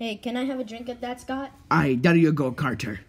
Hey, can I have a drink at that, Scott? Aye, there you go, Carter.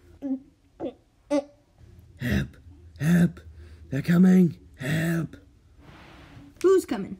Help! Help! They're coming! Help! Who's coming?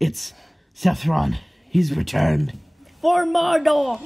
It's Sethron. He's returned. For Mordor!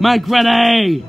Mike ready!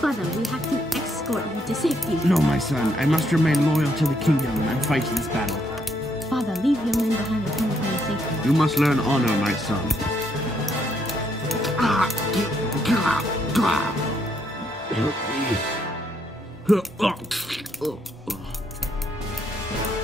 Father, we have to escort you to safety. No, my son. I must remain loyal to the kingdom and fight this battle. Father, leave your men behind and come with me safely. You must learn honor, my son.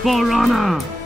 For honor!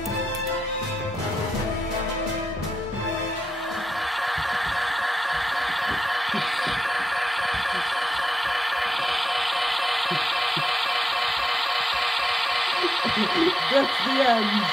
That's the end.